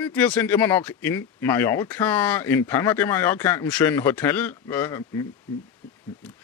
Und wir sind immer noch in Mallorca, in Palma de Mallorca, im schönen Hotel. Äh,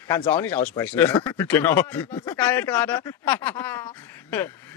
Kannst du auch nicht aussprechen. Ne? genau. Das war so geil gerade.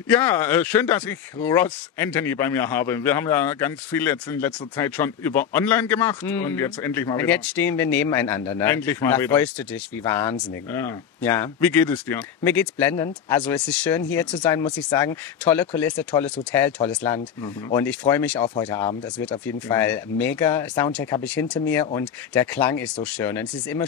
Ja, äh, schön, dass ich Ross Anthony bei mir habe. Wir haben ja ganz viel jetzt in letzter Zeit schon über online gemacht und jetzt endlich mal Und wieder. jetzt stehen wir nebeneinander. Ne? Endlich mal da wieder. freust du dich wie wahnsinnig. Ja. ja. Wie geht es dir? Mir geht's blendend. Also es ist schön hier zu sein, muss ich sagen. Tolle Kulisse, tolles Hotel, tolles Land. Mhm. Und ich freue mich auf heute Abend. Es wird auf jeden Fall mega. Soundcheck habe ich hinter mir und der Klang ist so schön. Und es ist immer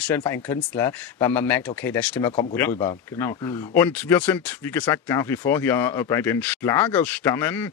schön für einen Künstler, weil man merkt, okay, der Stimme kommt gut rüber. Genau. Und wir sind, wie gesagt, nach wie vor hier äh, bei den Schlagersternen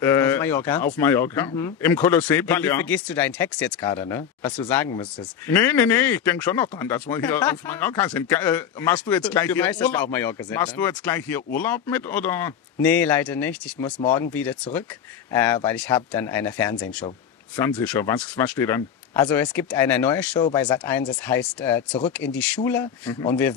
äh, Auf Mallorca? auf Mallorca im Kolosseum. Irgendwie Ja. vergisst du deinen Text jetzt gerade, ne? Was du sagen müsstest. Nee, nee, nee, ich denke schon noch dran, dass wir hier auf Mallorca sind. Äh, machst du jetzt gleich Du hier weißt, dass wir Urlaub? auf Mallorca sind, Machst ne? du jetzt gleich hier Urlaub mit oder Nee, leider nicht. Ich muss morgen wieder zurück, äh, weil ich habe dann eine Fernsehshow. Fernsehshow? Was, was steht an? Also es gibt eine neue Show bei Sat1, das heißt äh, Zurück in die Schule Mhm. und wir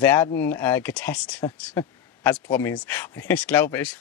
werden äh, getestet als Promis. Und ich glaube, ich,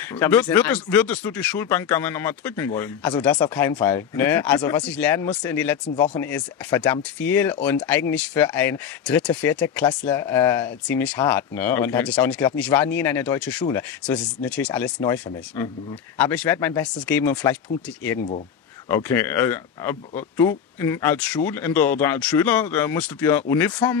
ich bisschen würdest, würdest du die Schulbank gerne nochmal drücken wollen? Also das auf keinen Fall. Ne? Also was ich lernen musste in den letzten Wochen ist verdammt viel und eigentlich für ein dritte, vierte Klassler äh, ziemlich hart. Ne? Und Okay. hatte ich auch nicht gedacht. Ich war nie in einer deutschen Schule. So ist es natürlich alles neu für mich. Mhm. Aber ich werde mein Bestes geben und vielleicht punkte ich irgendwo. Okay, äh, aber du in, als Schul in der, oder als Schüler äh, musstet ihr Uniform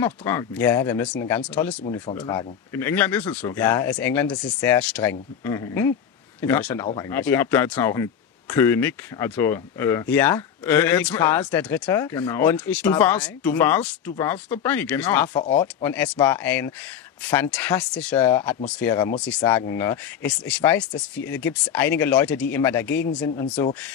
noch tragen? Ja, wir müssen ein ganz tolles Uniform tragen. In England ist es so. Ja, es England ist sehr streng. Hm? In Ja. Deutschland auch Aber eigentlich. ihr habt ja jetzt auch einen König, also äh, Ja, Äh, König Charles der Dritte. genau. Und ich du war warst, bei, du warst, du warst dabei, ich genau. war vor Ort und es war ein fantastische Atmosphäre, muss ich sagen. Ne? Ich, ich weiß, dass gibt es einige Leute, die immer dagegen sind und so,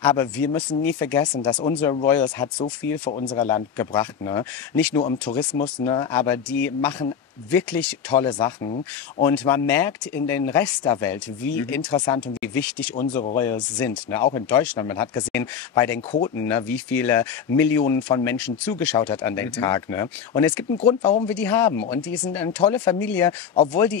aber wir müssen nie vergessen, dass unsere Royals hat so viel für unser Land gebracht. Ne? Nicht nur im Tourismus, ne? aber die machen wirklich tolle Sachen und man merkt in den Rest der Welt, wie interessant und wie wichtig unsere Royals sind. Ne? Auch in Deutschland, man hat gesehen bei den Quoten, ne? wie viele Millionen von Menschen zugeschaut hat an den Tag. Ne? Und es gibt einen Grund, warum wir die haben und die sind eine tolle Familie, obwohl die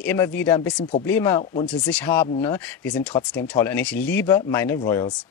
immer wieder ein bisschen Probleme unter sich haben. Ne? Die sind trotzdem toll und ich liebe meine Royals.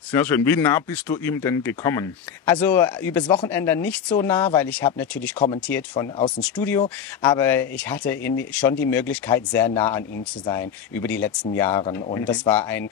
Sehr schön. Wie nah bist du ihm denn gekommen? Also übers Wochenende nicht so nah, weil ich habe natürlich kommentiert von aus dem Studio, aber ich hatte in, schon die Möglichkeit, sehr nah an ihm zu sein über die letzten Jahre und das war ein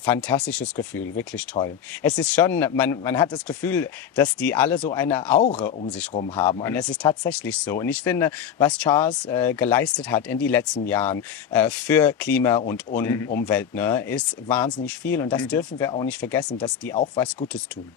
fantastisches Gefühl, wirklich toll. Es ist schon, man, man hat das Gefühl, dass die alle so eine Aure um sich rum haben und es ist tatsächlich so. Und ich finde, was Charles äh, geleistet hat in die letzten Jahren äh, für Klima und Un Umwelt, ne, ist wahnsinnig viel und das dürfen wir auch nicht vergessen, dass die auch was Gutes tun.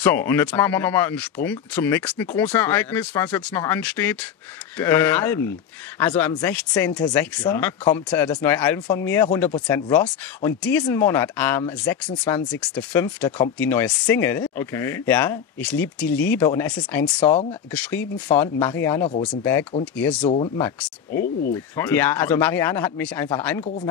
So, und jetzt machen wir nochmal einen Sprung zum nächsten großen Ereignis, was jetzt noch ansteht. Äh, Alben. Also am 16.06. kommt äh, das neue Album von mir, 100% Ross. Und diesen Monat, am 26.05. kommt die neue Single. okay. Ja, ich liebe die Liebe und es ist ein Song geschrieben von Marianne Rosenberg und ihr Sohn Max. Oh, toll. Ja, also. Marianne hat mich einfach angerufen,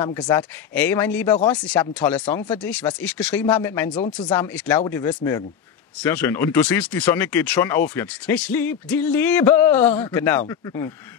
haben gesagt, ey, mein lieber Ross, ich habe einen tollen Song für dich, was ich geschrieben habe mit meinem Sohn zusammen. Ich glaube, du wirst mögen. Sehr schön. Und du siehst, die Sonne geht schon auf jetzt. Ich liebe die Liebe. Genau.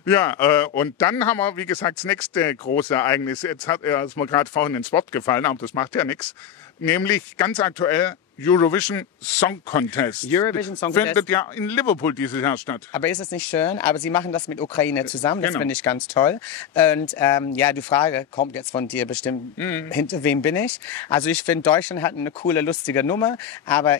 Ja, äh, und dann haben wir, wie gesagt, das nächste große Ereignis. Jetzt hat er ist mir gerade vorhin ins Wort gefallen, aber das macht ja nichts. Nämlich ganz aktuell Eurovision Song Contest. Eurovision Song Contest. Findet ja in Liverpool dieses Jahr statt. Aber ist es nicht schön? Aber sie machen das mit Ukraine zusammen. Das Genau. finde ich ganz toll. Und ähm, ja, die Frage kommt jetzt von dir bestimmt. Mhm. Hinter wem bin ich? Also ich finde, Deutschland hat eine coole, lustige Nummer. Aber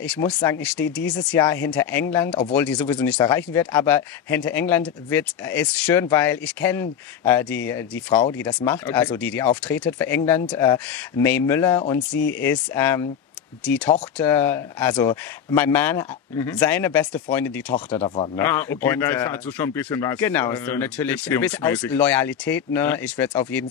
ich muss sagen, ich stehe dieses Jahr hinter England, obwohl die sowieso nicht erreichen wird. Aber hinter England wird ist schön, weil ich kenne äh, die die Frau, die das macht, also die die auftretet für England, äh, May Müller, und sie ist ähm, die Tochter, also mein Mann, seine beste Freundin, die Tochter davon. Ne? Mhm. Ah, okay, Und, da ist äh, also schon ein bisschen was. Genau, äh, so natürlich bis aus. Loyalität. Ne? Ich werde auf jeden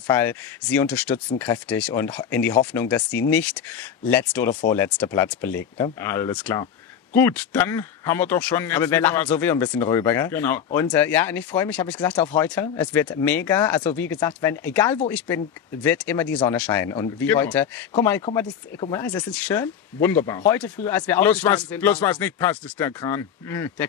Fall sie unterstützen kräftig und in die Hoffnung, dass sie nicht letzte oder vorletzte Platz belegt. Ne? Alles klar. Gut, dann haben wir doch schon. jetzt Aber wir lachen sowieso ein bisschen drüber, gell? Genau. Und äh, ja, und ich freue mich, habe ich gesagt, auf heute. Es wird mega. Also wie gesagt, wenn egal wo ich bin, wird immer die Sonne scheinen. Und wie Genau. heute, guck mal, guck mal, das, guck mal, ist das nicht schön? Wunderbar. Heute früh, als wir Bloß was, sind, bloß was nicht passt, ist der Kran. Hm, der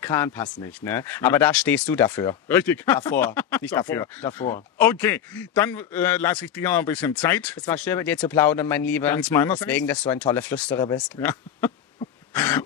Kran passt nicht, ne? Aber da stehst du dafür. richtig. Davor, nicht Davor. dafür, davor. Okay, dann äh, lasse ich dir noch ein bisschen Zeit. Es war schön mit dir zu plaudern, mein Lieber. Ganz meinerseits. Deswegen, dass du ein toller Flüsterer bist.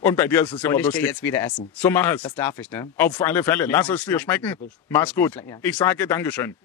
Und bei dir ist es immer Und ich lustig. jetzt wieder essen. So mach es. Das darf ich, ne? Auf alle Fälle. Lass es dir Schmecken. Mach's gut. Ich sage Dankeschön.